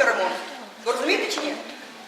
робився ремонт. Ви розумієте чи ні?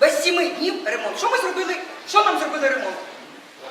Без сіми днів ремонт. Що ми зробили? Що нам зробили ремонт?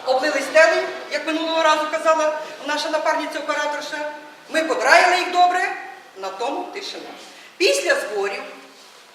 Облили стели, як минулого разу казала наша напарниця-операторша. Ми подраїли їх добре, на тому тишина. Після зборів,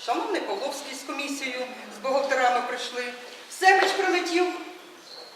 шановний Павловський з комісією, з бухгалтерами прийшли, Семич прилетів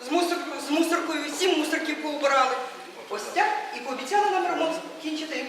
з, мусор, з мусоркою, сім мусорків пообирали. Ось так і пообіцяли нам ремонт кінчити.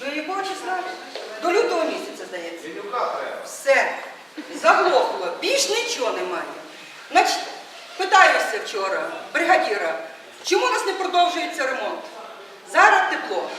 До якого числа? До лютого місяця, здається. Все, заглохло, більш нічого немає. Значить, питаюся вчора, бригадіра, чому у нас не продовжується ремонт? Зараз тепло.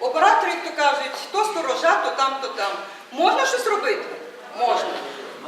Оператори, як то кажуть, то сторожа, то там, то там. Можна щось робити? Можна.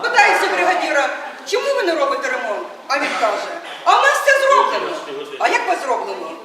Питаюся бригадіра, чому ви не робите ремонт? А він каже, а в нас це зроблено. А як ви зроблено?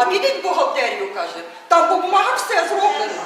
А підіть в бухгалтерію, каже, там по бумагах все зроблено.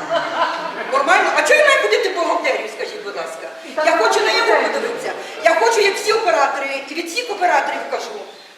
Нормально? А чого я маю ходити в бухгалтерію, скажіть, будь ласка? Я хочу на його подивитися. Я хочу, як всі оператори, і від всіх операторів кажу,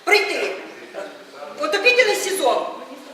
прийти. Отопітельний сезон.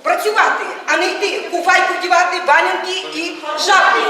Працювати, а не йти куфайку вдівати, банянки і жабки.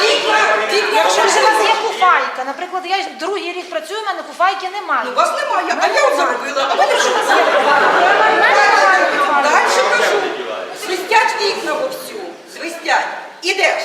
Вікна, вікна. Якщо ж у вас є куфайка, наприклад, я другий рік працюю, у мене куфайки немає. Ну, вас немає, а я от заробила. А ви що? У мене немає куфайки. Далі кажу. Свистять вікна вовсю. Свистять. Ідеш.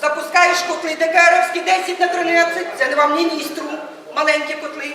Запускаєш котли ДКРівські 10 на 13. Це не вам міністру. Маленькі котли.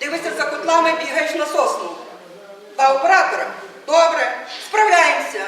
Дивишся за котлами, бігаєш на сосну. Два оператора. Добре, справляємося.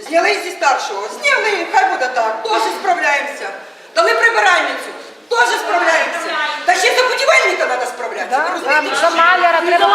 Зняли зі старшого. Зняли, хай буде так. Теж справляємося. Дали прибиральницю. Теж справляємося. Та ще за будівельника треба справлятися. Розумієте? за маляра треба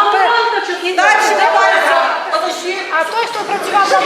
Далі давайте. Подожди. А той, хто працював за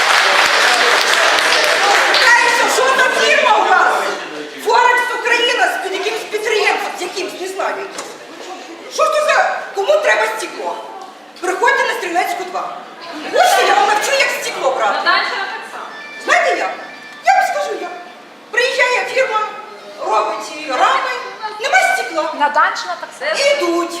Данчина. На Данчина так само. Ідуть.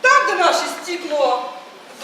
Там, де наше стекло,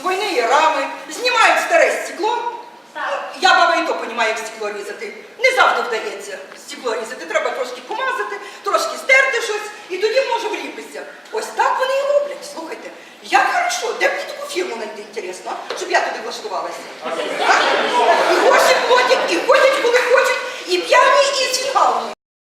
двойні рами, знімають старе стекло. Так. Я баба і то понімаю, як стекло різати. Не завжди вдається стекло різати. Треба трошки помазати, трошки стерти щось, і тоді може вліпитися. Ось так вони і роблять. Слухайте, як хорошо, де б мені таку фірму знайти, інтересно, щоб я туди влаштувалася.